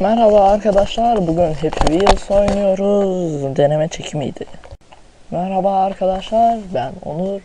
Merhaba arkadaşlar. Bugün Happy Wheels oynuyoruz. Deneme çekimiydi. Merhaba arkadaşlar. Ben Onur.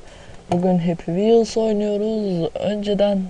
Bugün Happy Wheels oynuyoruz. Önceden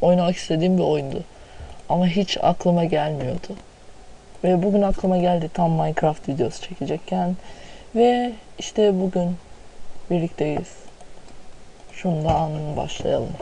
oynamak istediğim bir oyundu. Ama hiç aklıma gelmiyordu. Ve bugün aklıma geldi tam Minecraft videosu çekecekken. Ve işte bugün birlikteyiz. Şundan başlayalım.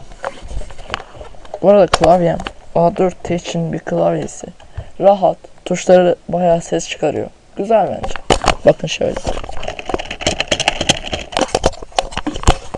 Bu arada klavyem A4 için bir klavyesi. Rahat. Tuşları bayağı ses çıkarıyor. Güzel bence. Bakın şöyle.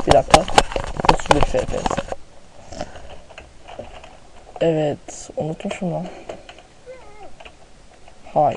Bir dakika. 31 FPS. Evet. Unutmuşum lan. Hay.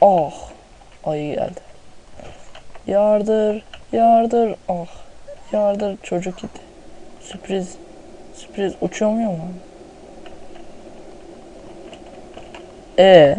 Oh. Ayı geldi. Yardır, yardır. Ah, yardır çocuk gitti. Sürpriz, sürpriz uçamıyor mu? E.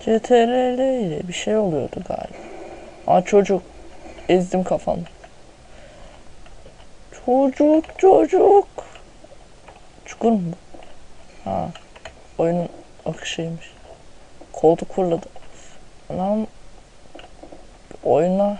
CTRL ile bir şey oluyordu galiba. Aa çocuk. Ezdim kafanı. Çocuk, çocuk. Çukur mu bu? Ha. Oyunun akışıymış. Koltuk fırladı. Lan oyuna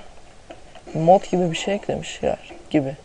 mod gibi bir şey eklemişler gibi.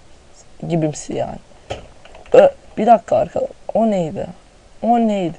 Gibimsi yani. Ö, bir dakika arkadaş. O neydi? O neydi?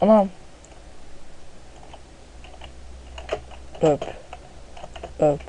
Anam. Öp. Öp.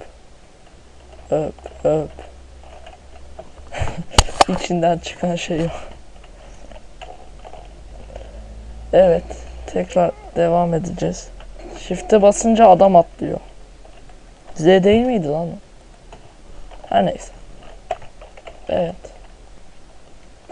Öp. Öp. İçinden çıkan şey yok. Evet. Tekrar devam edeceğiz. Shift'e basınca adam atlıyor. Z değil miydi lan? Her neyse. Evet.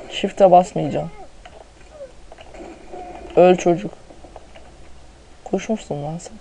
Shift'e basmayacağım. Öl çocuk. Koşmuşsun lan sen.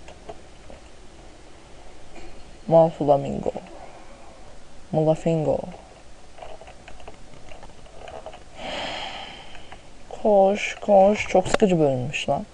Malflamingo. Mulafingo. Koş koş. Çok sıkıcı bölünmüş lan.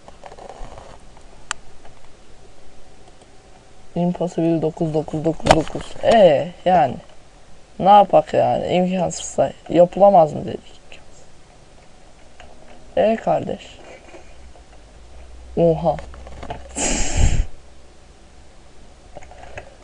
Impossible 9999. Ee yani. Ne yapak yani? İmkansızsa yapılamaz mı dedik. E kardeş. Oha.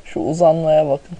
Şu uzanmaya bakın.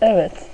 Evet.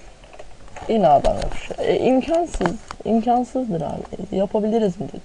Yine adam yapmış. E, imkansız. İmkansızdır abi. Yapabiliriz mi dedim.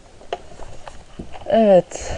Evet.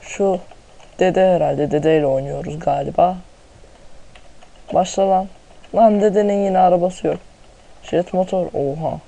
Şu dede herhalde. Dedeyle oynuyoruz galiba. Başla lan. Lan dedenin yine arabası yok. Jet motor. Oha.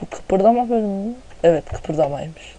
Bu kıpırdama bölümü mü? Evet kıpırdamaymış.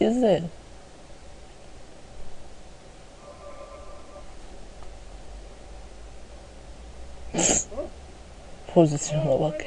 İzleyelim. Pozisyona bak.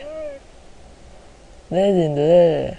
Ne dedin de?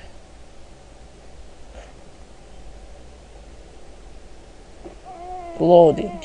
Loading.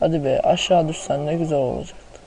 Hadi be aşağı düşsen ne güzel olacaktı.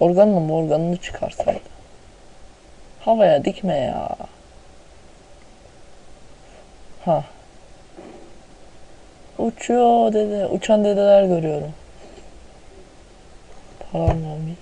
Organını mı organını çıkarsaydı. Havaya dikme ya. Ha. Uçuyor dede. Uçan dedeler görüyorum. Mı?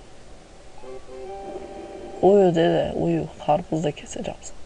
Uyu dede uyu. Karpuz da keseceğim sana.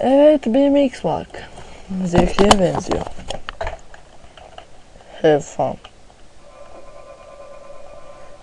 Evet BMX Mark. Zevkliye benziyor. Have fun.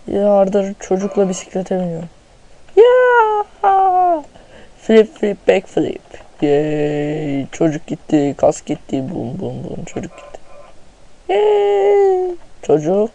Yardır çocukla bisiklete biniyorum. Ya! Flip flip back flip. Yay. Çocuk gitti. Kas gitti. Bum bum bum. Çocuk gitti. Yay. Çocuk.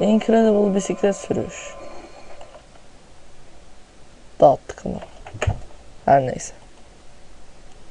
Incredible bisiklet sürüş. Dağıttık ama. Her neyse.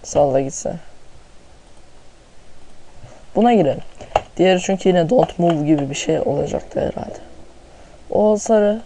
Salla gitse. Buna girelim. Diğeri çünkü yine don't move gibi bir şey olacaktı herhalde. O sarı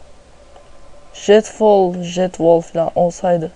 Jetfall, Jetwall falan olsaydı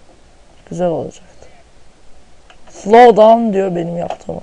güzel olacaktı. Slow down diyor benim yaptığıma.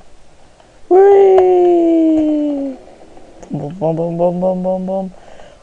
Bam bam bam bam bam bam bam.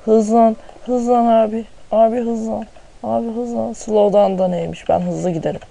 Hızlan, hızlan abi. Abi hızlan. Abi hızlan. Slow down da neymiş? Ben hızlı giderim.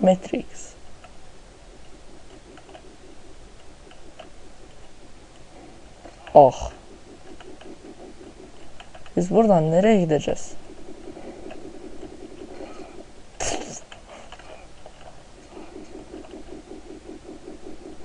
Matrix. Oh. Biz buradan nereye gideceğiz?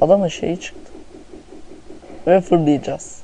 Adamın şeyi çıktı. Ve fırlayacağız.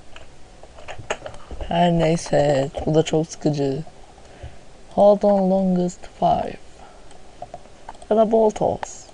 Her neyse. Bu da çok sıkıcı. Hold on longest five. Ya da ball toss.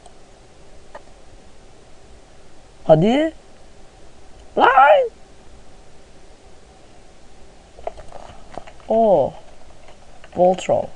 Hadi. Lan. Oo. Voltron.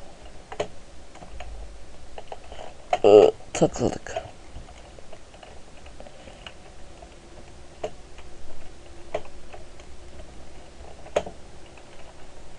Ee, takıldık.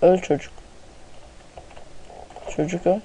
Öl çocuk. Çocuk öl.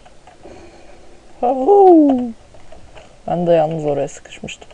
Ben de yalnız oraya sıkışmıştım.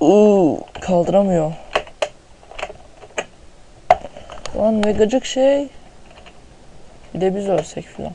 Uuu kaldıramıyor. Lan ne gıcık şey. Bir de biz ölsek filan.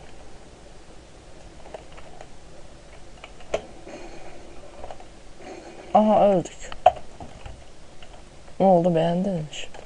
Aha öldük. Ne oldu beğendin mi şimdi?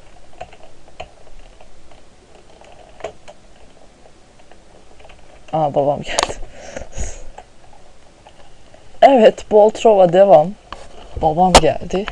Aa babam geldi. evet Boltrova devam. Babam geldi.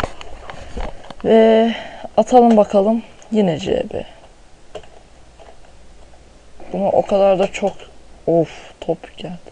Ve atalım bakalım. Yine CB. Buna o kadar da çok of top geldi.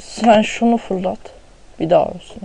Sen şunu fırlat. Bir daha olsun.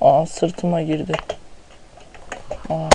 Aa sırtıma girdi. Aa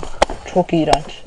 çok iğrenç.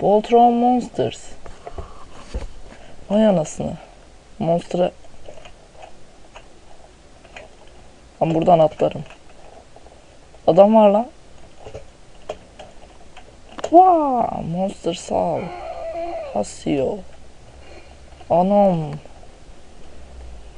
Voltron Monsters. Vay anasını. Monster'a Ben buradan atlarım. Adam var lan. Vaa, Monster Sal. Hasio. Anam.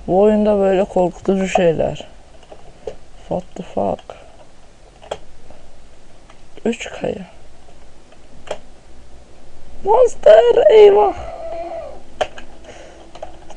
Bu oyunda böyle korkutucu şeyler. What the fuck? Üç kaya. Monster eyvah.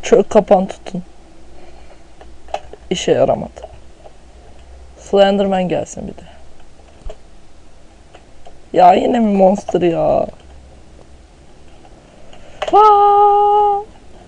Çök kapan tutun. İşe yaramadı. Slenderman gelsin bir de. Ya yine mi monster ya? Aa!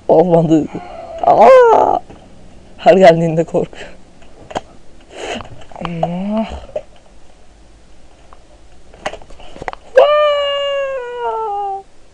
Olmadı. Aa! Her geldiğinde kork. Allah.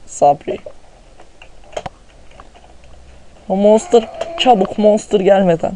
Sabri. O monster çabuk monster gelmeden.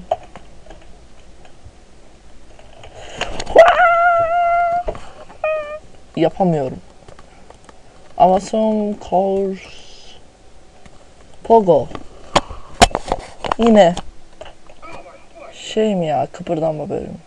Yapamıyorum. Amazon Course Pogo. Yine şey mi ya kıpırdanma bölümü.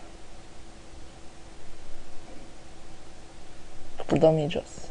Kıpırdamayacağız.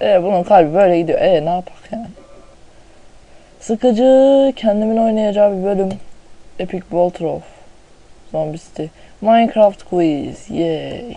E bunun kalbi böyle gidiyor. E ne yapak yani? Sıkıcı, kendimin oynayacağı bir bölüm. Epic Voltrov. Zombie City. Minecraft quiz. Yay.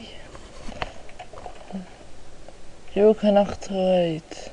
You can activate.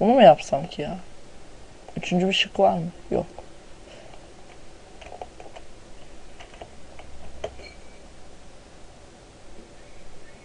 Bunu mu yapsam ki ya? Üçüncü bir şık var mı? Yok.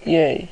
Yay.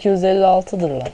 İki yüz elli altıdır lan.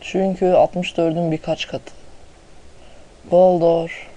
Çünkü 64'ün birkaç katı. Goldor.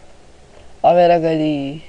Averagali.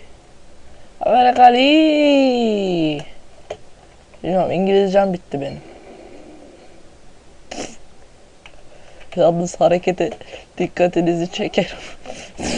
Averagali. Bilmiyorum İngilizcem bitti benim. Yalnız harekete dikkatinizi çekerim.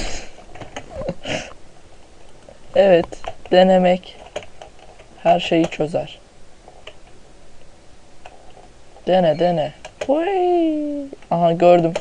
Evet, denemek her şeyi çözer. Dene dene. Huy. Aha gördüm.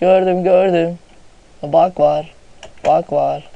Gördüm gördüm. Bak var. Bak var.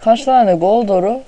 Kaç tane Goldoru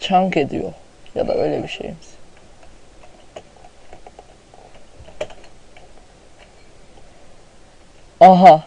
chunk ediyor. Ya da öyle bir şeyimiz. Aha.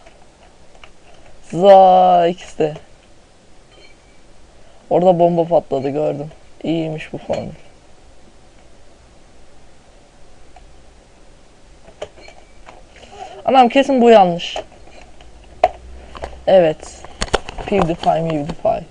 Za ikisi de. Orada bomba patladı gördüm. İyiymiş bu formül. Anam kesin bu yanlış. Evet. PewDiePie, PewDiePie.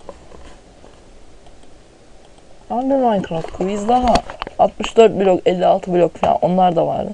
Abi Minecraft quiz daha. 64 blok, 56 blok falan onlar da vardı.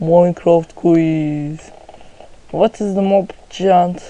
Minecraft quiz. What is the mob giant?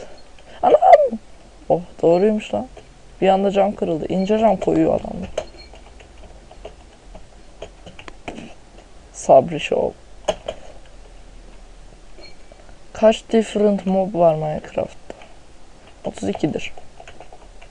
Anam! Oh doğruymuş lan. Bir anda cam kırıldı. İnce cam koyuyor adamlar. Sabri Show. Kaç different mob var Minecraft'ta? 32'dir.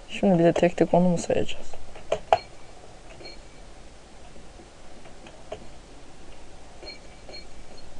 Şimdi bir de tek tek onu mu sayacağız?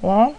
Lan?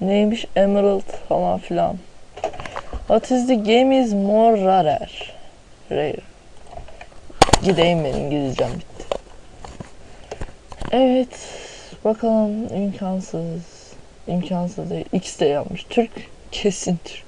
Neymiş Emerald falan filan. What is the game is more rare? Rare. Gideyim benim İngilizcem bitti. Evet. Bakalım imkansız. İmkansız değil. X de yapmış. Türk. Kesin Türk.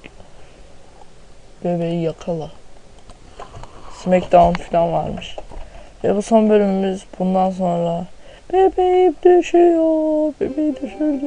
Bebeği yakala. Smackdown falan varmış. Ve bu son bölümümüz bundan sonra Bebeğim düşüyor. Bebeği düşürdü.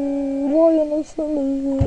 Vay anasını.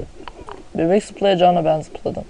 Bebek zıplayacağına ben zıpladım.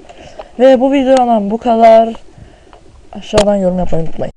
Ve bu videodan bu kadar. Aşağıdan yorum yapmayı unutmayın.